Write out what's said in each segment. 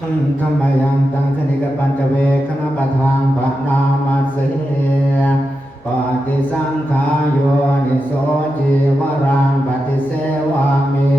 ธรรมยังตังคณิกปัญจเวคณปทางปะนามาเสปฏิสังขาโยนิโสจิวรังปฏิเสวามิ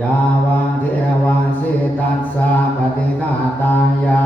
ยาวังเทวังสิตัสสะปฏิฆาตายา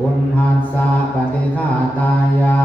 อุณหัสสะปฏิฆาตายา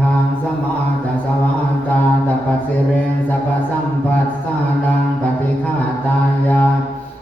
ทางสมาจัสวาตาตปัสสิเรนสัพสัมปัสสานังปฏิฆาตายา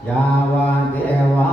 ยาวังเทวะ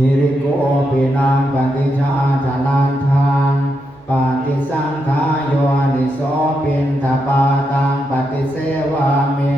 ฮิริโกปินังปฏิชาธนันทางปฏิสังขายโยนิโสปินทปาตังปฏิเสวามิ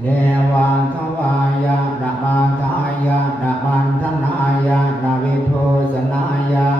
เนวังขวายะนะมาทายะนะมันทนายะนะวิโพสนายะ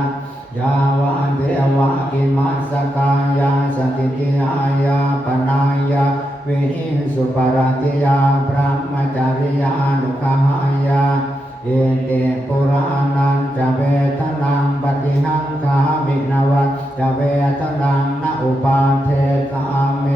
ยาวะเทวะกิมัสกายะสติกิยายะปนายะวิหิสุปรติยาพระมจริยานุขหายะ เอเตปุรานันจะเวทนังปฏิหังคามินวัตจะเวทนังนอุปาเทสาเม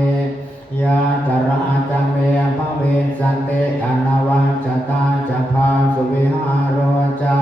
ยาจราจะเมภเวสันเตอนวัจจตาจะพาสุวิหารโรจา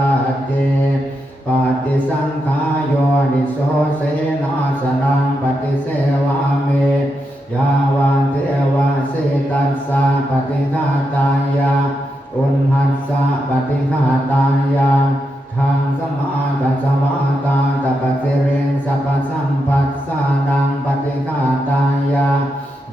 เตปฏิสังขายโยนิโสเสนาสนังปฏิเสว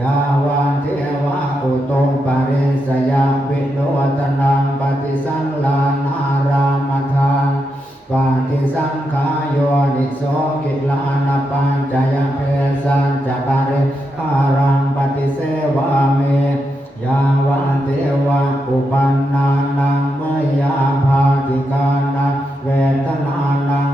ยาวันเทวะอุตงปะเรสยาวิโนตนังปฏิสังลานารามทางปฏิสังขายโยนิโสกิลานาปัญจยเพสันจะปะเรคารังปฏิเสวาเม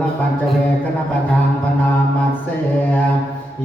ลปัญจเวคณปทางปนามัสเส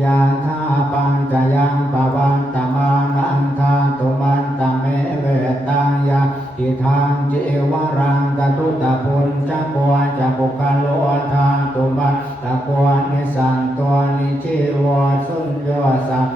ยาธาปัญจยังปวันตมานันทาตุมันตเมเวตังยาทิทางเจวรังตตุตะพุนจักวาจักปุกะโลทาตุมัตตะกวานิสันตัวนิจิวะสุญโยสัพ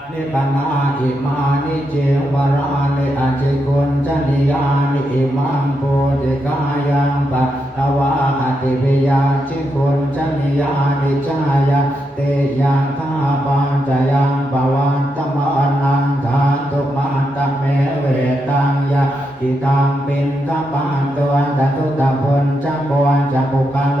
นิปนาอิมานิเจวรานิอาจิกุลจนิยานิอิมังโพธิกายังปัตตวะอติวิยาจิกุลจนิยานิจายาเตยังข้าปัญจยังปวันตมะนังทาตุมาตเมเวตังยาทิตังเป็นทปันตัวตตุตะพนจักวรจักปุกาโล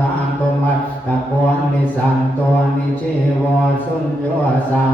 ตามตุมัตตะกวนนิสันตัวนิชิวสุญโยสัง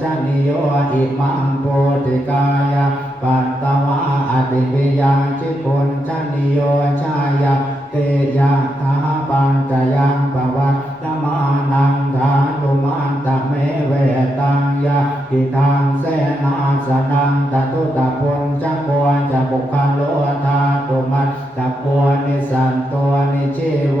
กุลจนิโยอิมังโพธิกายาปัตตวะอติวิยังชิกุลจนิโยชายาเตยะทาปัญจยังปวัตตมานังทานุมันตะเมเวตังยะทิทางเสนาสนังตตุตะพนจักวรจะปุคาโลธาตุมัตตะกวนิสันตัวนิชิว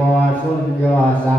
สุญโยสั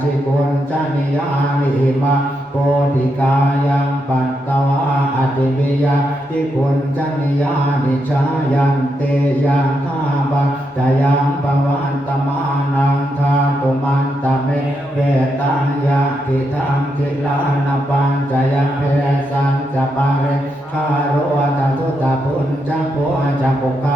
เนอาชิกุลจานิยานิมาโพธิกายังปัตตวะอติวิยาทิกุลจานิยานิชายันเตยังข้าบัจจยังปวันตมานังทาตุมันตะเมเวตัญญาติทังกิลานปัญจยังเพสังจะปาเรคาโรตตุตะพุนจักโพจักปุคา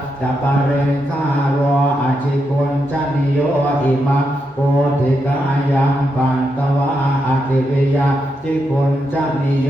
สังจะปเรนคารอาชิกุลจนิโยอิมะโพธิกายังปันตวะอติวิยาจิกุลจนิโย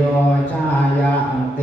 ชายังเต